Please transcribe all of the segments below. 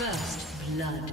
First blood.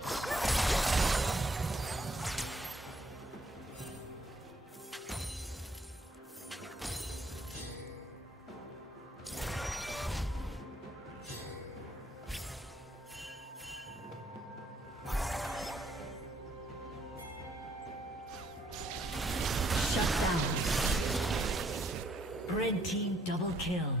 Double kill.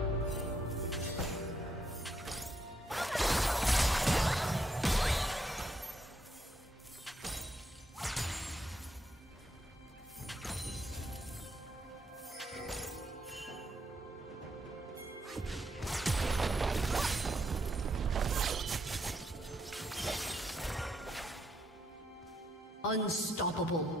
Unstoppable.